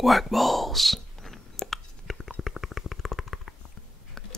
quack balls,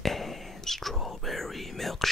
and strawberry milk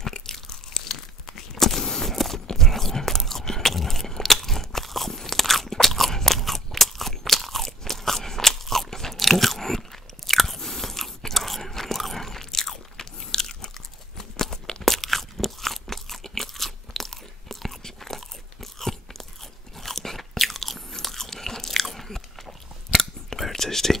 tasty.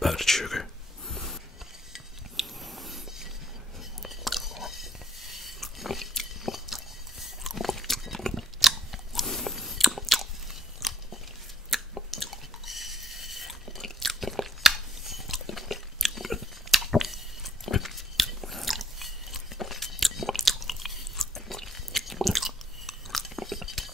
About sugar.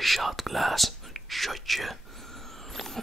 Shot glass. Shot you.